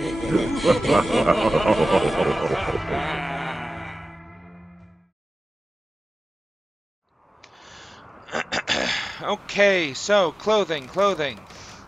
okay, so clothing, clothing.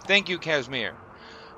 Thank you, Casimir.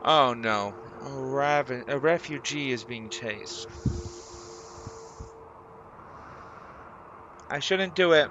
Oh no, a, raven, a refugee is being chased. I shouldn't do it.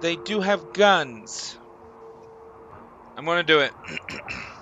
They do have guns. I'm gonna do it.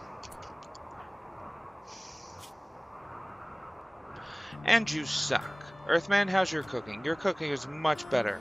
and you suck. Earthman, how's your cooking? Your cooking is much better.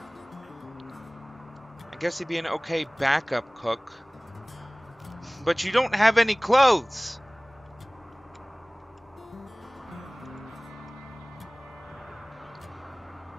I guess he'd be an okay backup cook. But you don't have any clothes.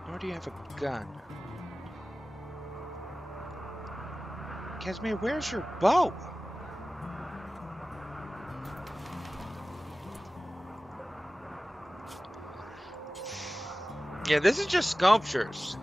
Nor do you have a gun. Casimir, where's your bow? Yeah, this is just sculptures.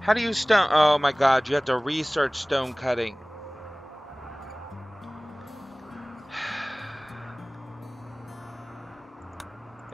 How do you stone? Oh my god, you have to research stone cutting.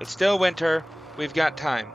It's still winter. We've got time.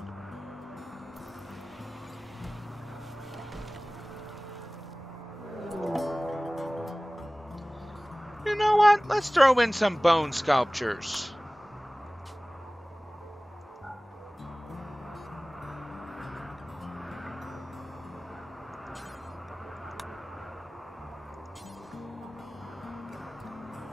You know what? Let's throw in some bone sculptures.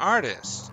Artist?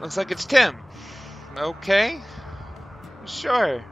Looks like it's Tim. Okay. Sure.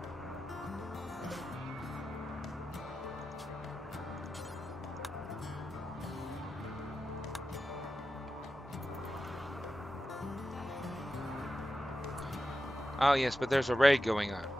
Oh yes, but there's a raid going on.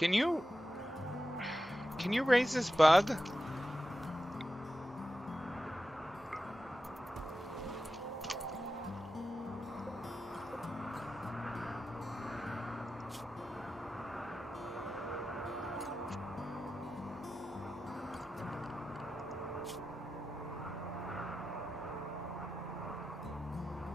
Can you... Can you raise this bug?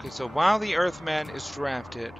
Okay, so while the Earthman is drafted...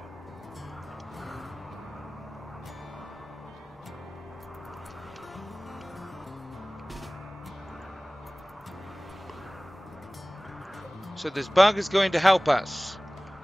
So this bug is going to help us.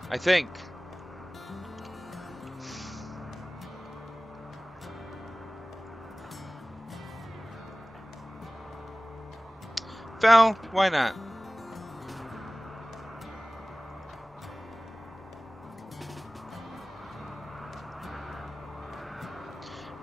I think. Fell, why not?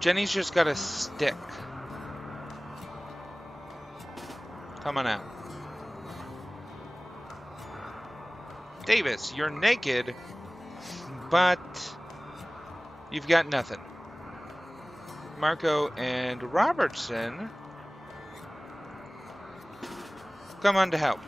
Jenny's just got a stick. Come on out. Davis, you're naked, but you've got nothing. Marco and Robertson come on to help.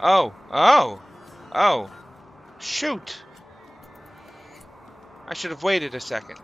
Oh, oh, oh, shoot. I should have waited a second.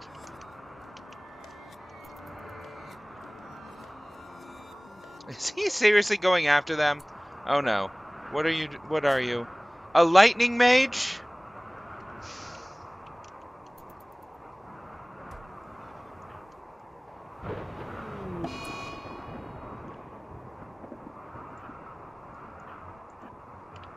Is he seriously going after them? Oh no. What are you what are you? A lightning mage?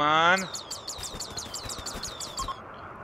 Come on.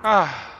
Ah.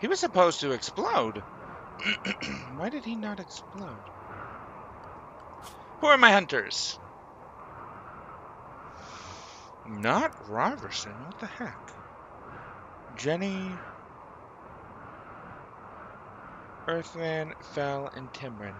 He was supposed to explode. Why did he not explode? Who are my hunters? Not Riverson. What the heck? Jenny, Earthman, Fell, and Timren.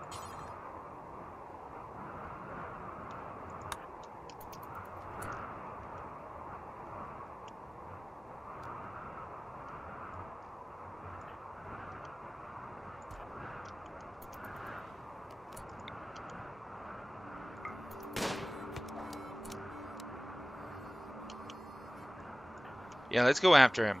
Yeah, let's go after him.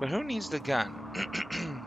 But who needs the gun?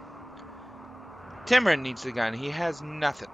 Timren needs the gun. He has nothing.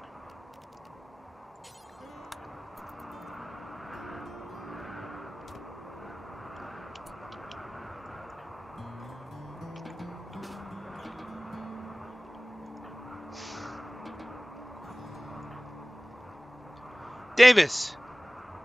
Davis,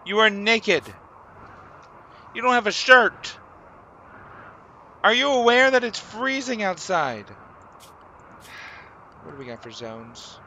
you are naked. You don't have a shirt. Are you aware that it's freezing outside? What do we got for zones?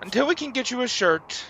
Until we can get you a shirt.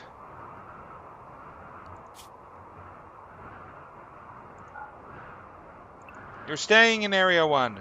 You're staying in Area 1.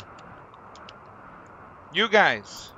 You guys.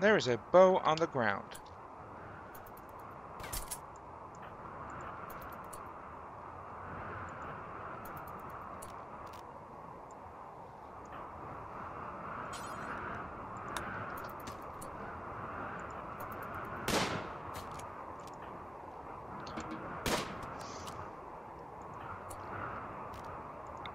There is a bow on the ground.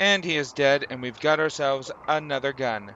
And he is dead, and we've got ourselves another gun.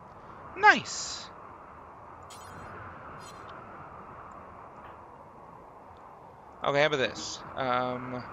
Nice! Okay, how about this? Um...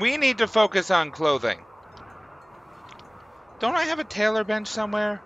We need to focus on clothing. Don't I have a tailor bench somewhere?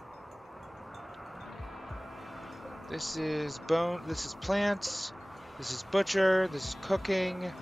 This is bone. This is plants. This is butcher. This is cooking.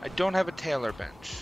I don't have a tailor bench.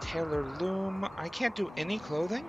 Tailor loom. I can't do any clothing?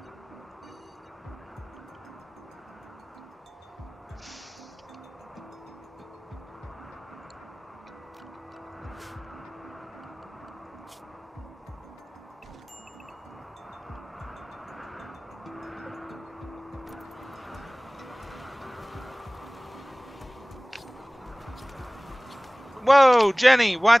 Whoa, Jenny, what?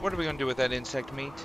What are we gonna do with that insect meat?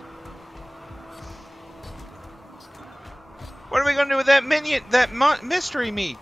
What are we gonna do with that minion, that mystery meat?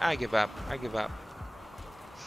I give up. I give up.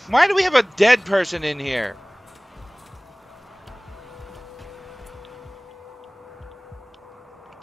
Why do we have a dead person in here?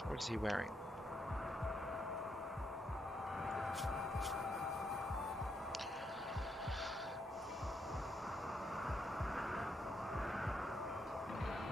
What is he wearing?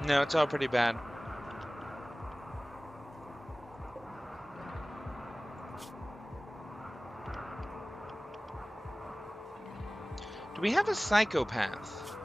No, it's all pretty bad. Do we have a psychopath?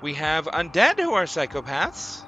We have undead who are psychopaths.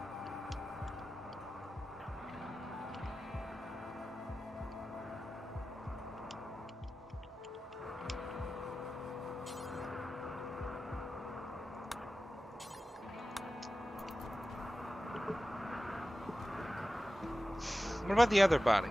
About the other body?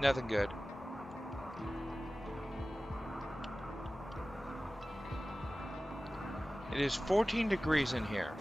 Nothing good. It is 14 degrees in here.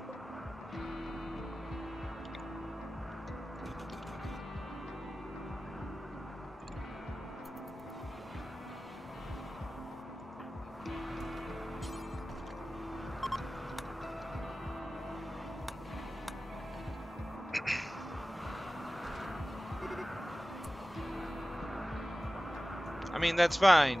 That's fine.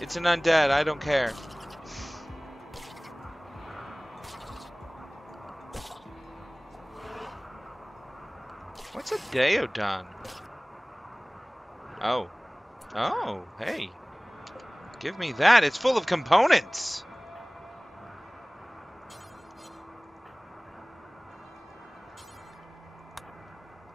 It's an undead, I don't care. What's a Deodon? Oh. Oh, hey. Give me that, it's full of components!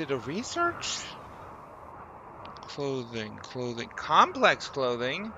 It a research? Clothing, clothing, complex clothing?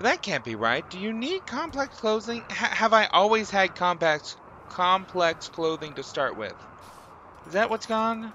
That can't be right. Do you need complex clothing? H have I always had complex, complex clothing to start with? Is that what's gone?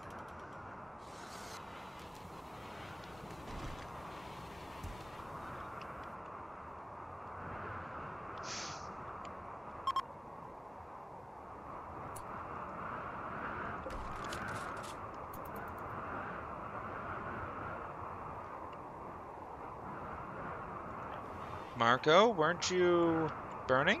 Marco, weren't you burning?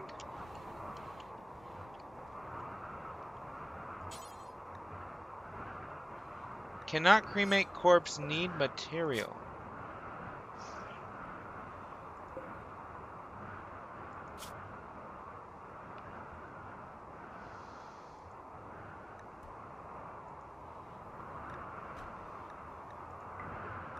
Cannot cremate corpse need material.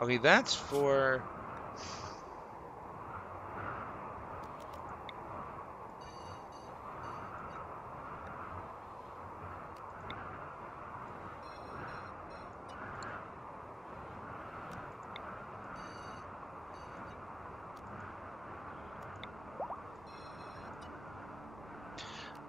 Okay, that's for...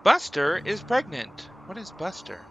Buster is pregnant. What is Buster?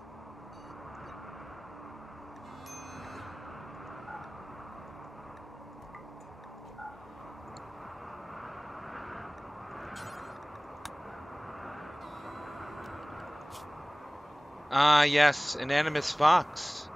Ah, yes, an animus fox.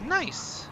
Nice.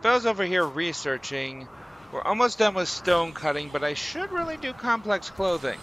Phil's over here researching. We're almost done with stone cutting, but I should really do complex clothing.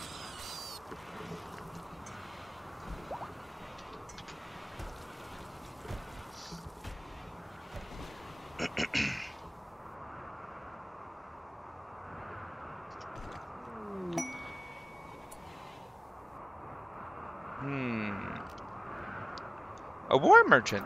Merchant.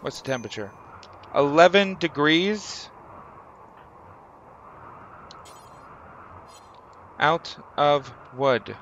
What's the temperature? 11 degrees. Out of wood.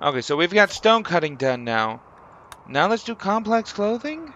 Okay, so we've got stone cutting done now. Now let's do complex clothing.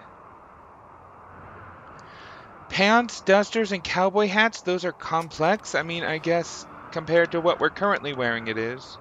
Pants, dusters, and cowboy hats, those are complex. I mean, I guess compared to what we're currently wearing it is.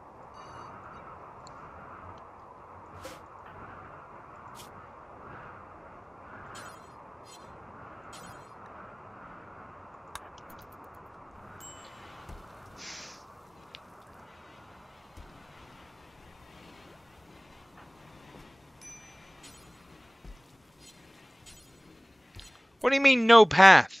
No path?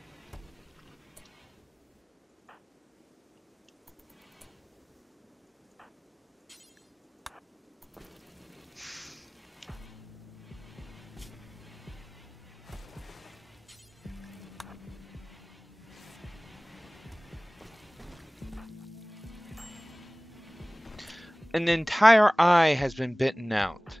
An entire eye has been bitten out.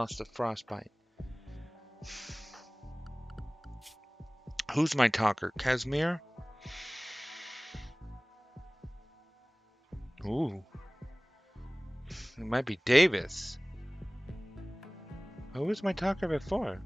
Lost a frostbite. Who's my talker? Casimir? Ooh. It might be Davis. Who was my talker before?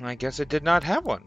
I guess it did not have one.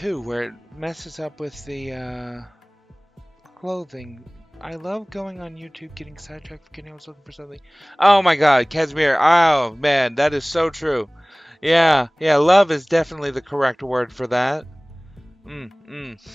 Too, where it messes up with the uh, clothing. I love going on YouTube, getting sidetracked, forgetting I was looking for something. Oh my god, Casimir. Oh man, that is so true. Yeah, yeah, love is definitely the correct word for that. Mm, mm.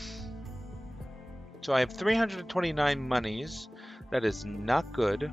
So I have 329 monies. That is not good.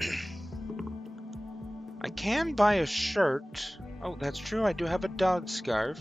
I can buy a shirt. Oh, that's true. I do have a dog scarf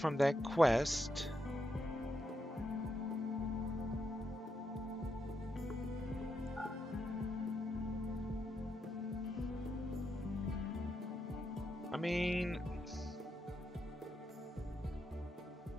from that quest. I mean,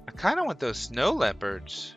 I kind of want those snow leopards.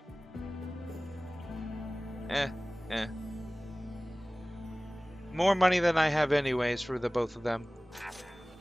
More money than I have anyways for the both of them.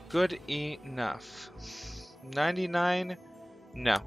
Good enough. 99? No.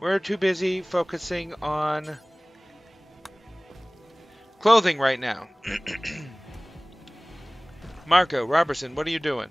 We're too busy focusing on clothing right now. Marco, Robertson, what are you doing?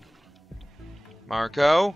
Marco?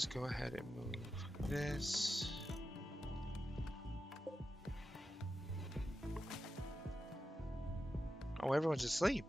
Let's go ahead and move this. Oh, everyone's asleep.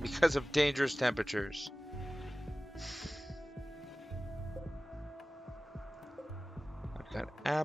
because of dangerous temperatures.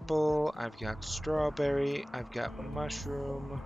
Apple, I've got strawberry, I've got mushroom,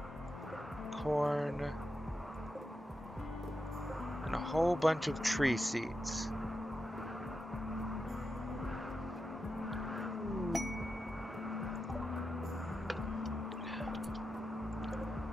corn, and a whole bunch of tree seeds.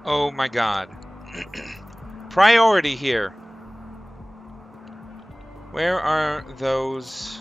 Oh my god. Priority here. Where are those...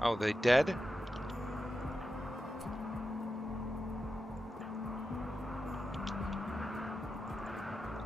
Oh, they dead?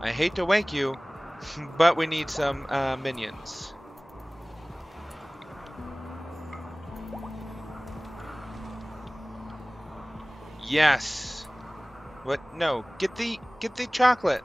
I hate to wake you, but we need some uh, minions. Yes. What? No. Get the get the chocolate.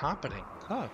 Incompetent cook.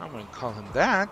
I'm gonna call him that.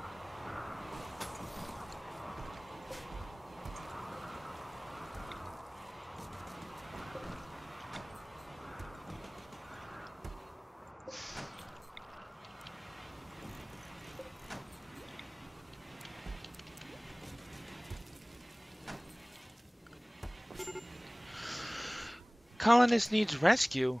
Colonist needs rescue.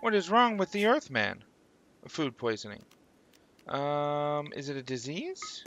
What is wrong with the Earthman? Food poisoning. Um, is it a disease?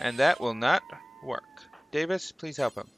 And that will not work. Davis, please help him.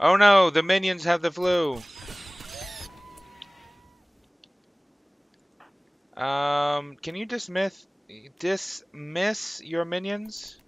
Oh no, the minions have the flu. Um, can you dismiss dismiss your minions?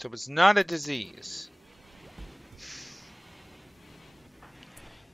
so it's not a disease.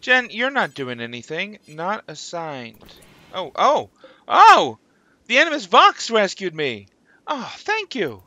Jen, you're not doing anything. Not assigned. Oh, oh, oh! The Animus Vox rescued me! Oh, thank you!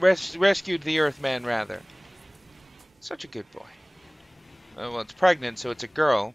Res rescued the Earthman, rather. Such a good boy. Well, it's pregnant, so it's a girl.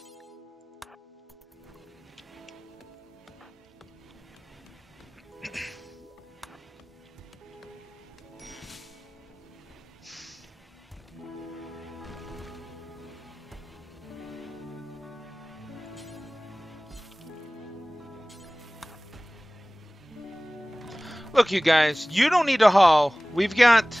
Look, you guys, you don't need a haul. We've got.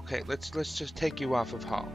Okay, let's let's just take you off of haul.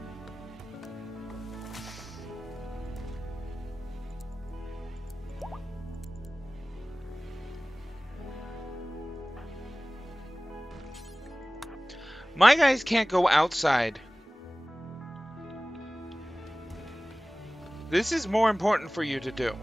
My guys can't go outside. This is more important for you to do.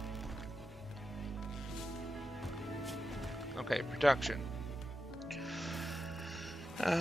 Okay, production. Um,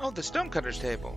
oh, the stonecutter's table.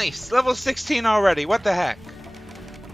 Nice! Level 16 already. What the heck?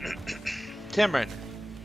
Timron,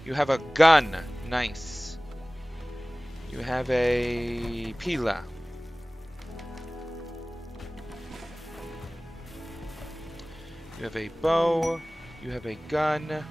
you have a gun. Nice. You have a Pila. You have a bow. You have a gun.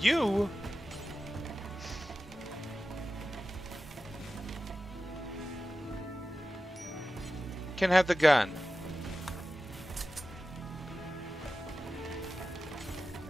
You can have the gun.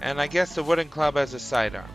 And I guess the wooden club has a sidearm.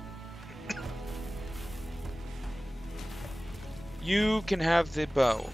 You can have the bow.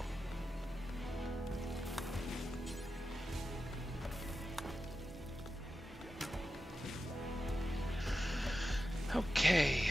Okay.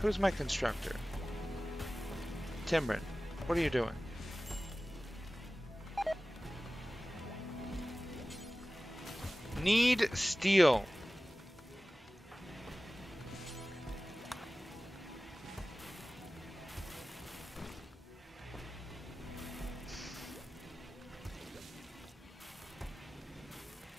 Who's my constructor? Timbryn, what are you doing? Need steel.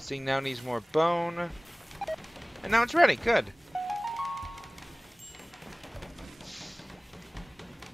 Seeing now needs more bone. And now it's ready. Good.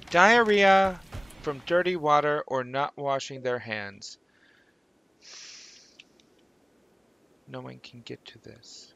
Diarrhea from dirty water or not washing their hands. No one can get to this.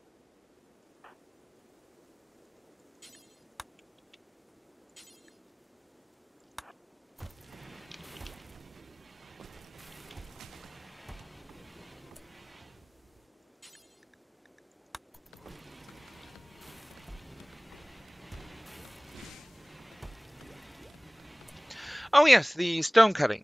Oh yes, the stone cutting.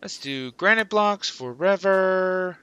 Let's do granite blocks forever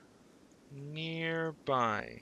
nearby.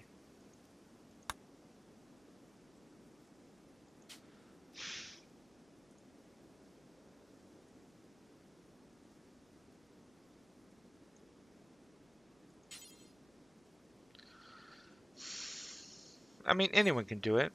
I mean, anyone can do it.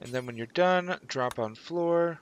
And then when you're done, drop on floor.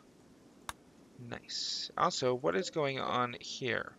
Nice. Also, what is going on here?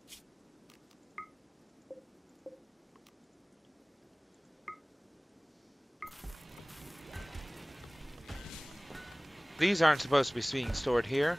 These aren't supposed to be being stored here.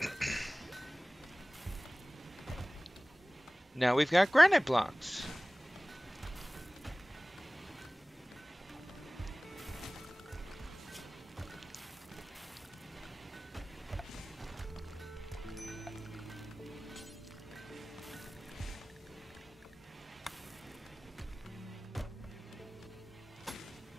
now we've got granite blocks.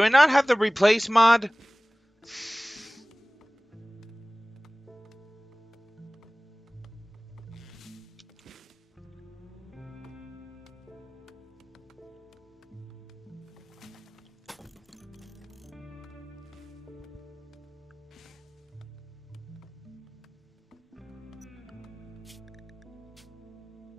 Do I not have the replace mod?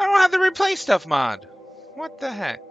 I don't have the replace stuff mod. What the heck?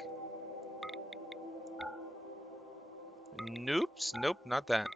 Noops. Nope, not that.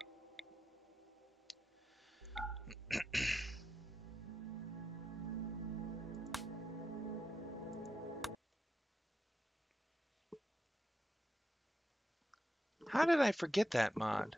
How did I forget that mod?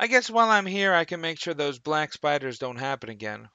I guess while I'm here, I can make sure those black spiders don't happen again.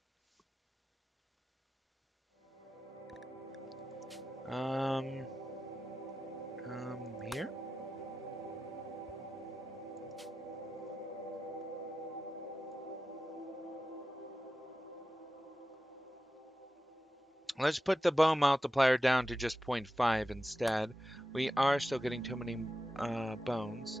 Let's put the bow multiplier down to just 0.5 instead. We are still getting too many uh, bones.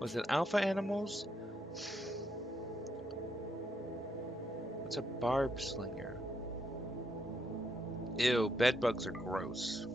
Was it alpha animals? What's a barb slinger? Ew, bed bugs are gross.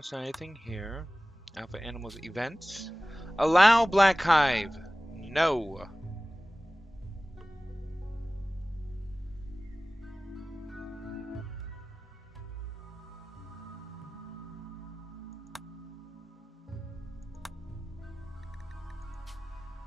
No, it's not anything here. Alpha Animals events. Allow Black Hive. No.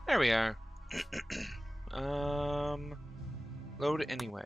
There we are. um, load anyway.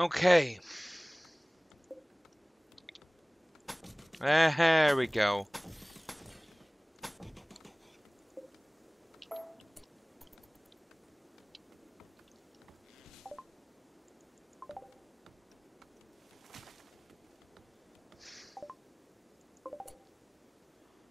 Okay. Eh, there we go.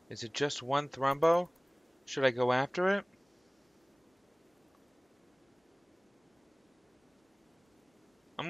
Is it just one Thrumbo? Should I go after it?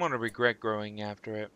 I'm going to regret growing after it.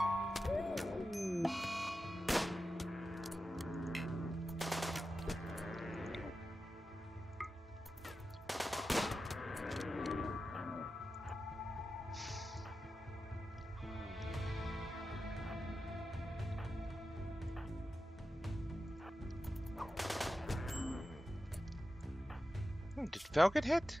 Did Fel get hit?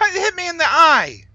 It hit me in the eye!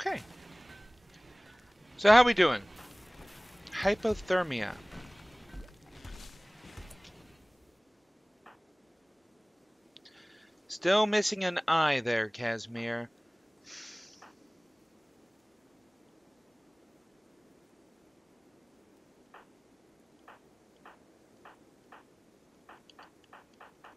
Okay. So how we doing? Hypothermia. Still missing an eye there, Casimir.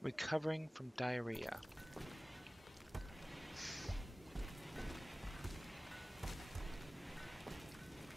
Recovering from diarrhea.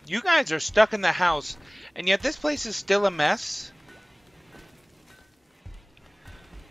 You guys are stuck in the house, and yet this place is still a mess?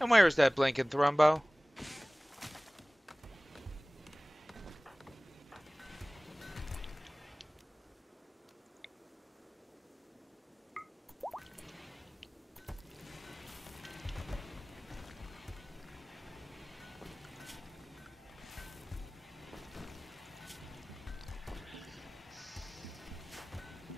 And where is that blinking Thrumbo?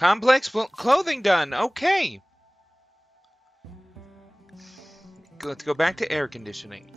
Complex clothing done. Okay. Let's go back to air conditioning.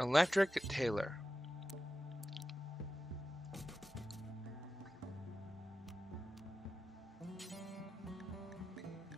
Electric Tailor.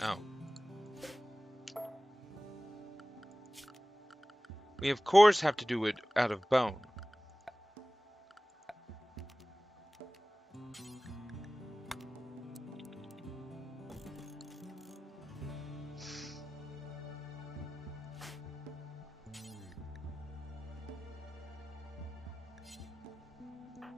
Oh. We of course have to do it out of bone.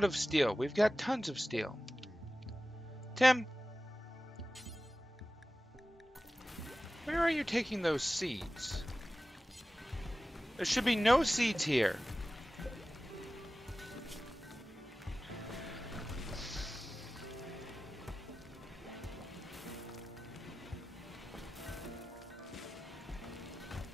Out of steel? We've got tons of steel. Tim. Where are you taking those seeds? There should be no seeds here.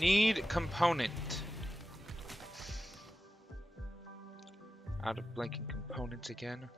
Need component. Out of blinking components again.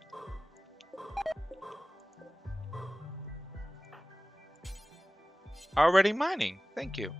Already mining. Thank you.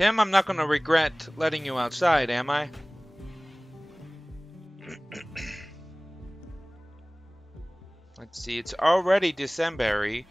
Tim, I'm not going to regret letting you outside, am I? Let's see, it's already December.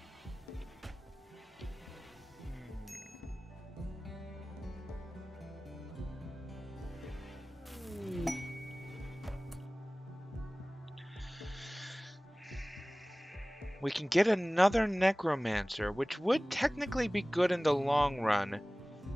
We can get another Necromancer, which would technically be good in the long run.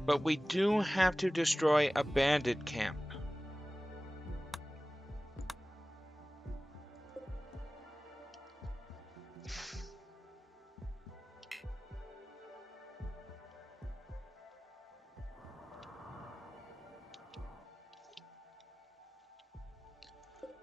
But we do have to destroy a bandit camp.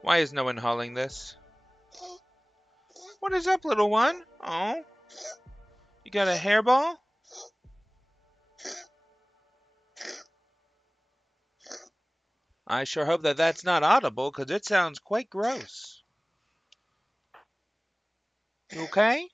Why is no one hauling this? What is up, little one? Oh, you got a hairball? I sure hope that that's not audible, because it sounds quite gross. Okay?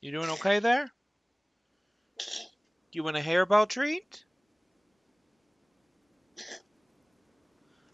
You doing okay there? You want a hairball treat?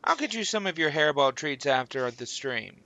I'll get you some of your hairball treats after the stream.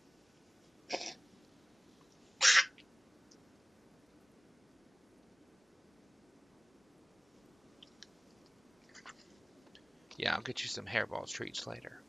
Yeah, I'll get you some hairball treats later.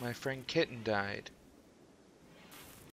My friend Kitten died.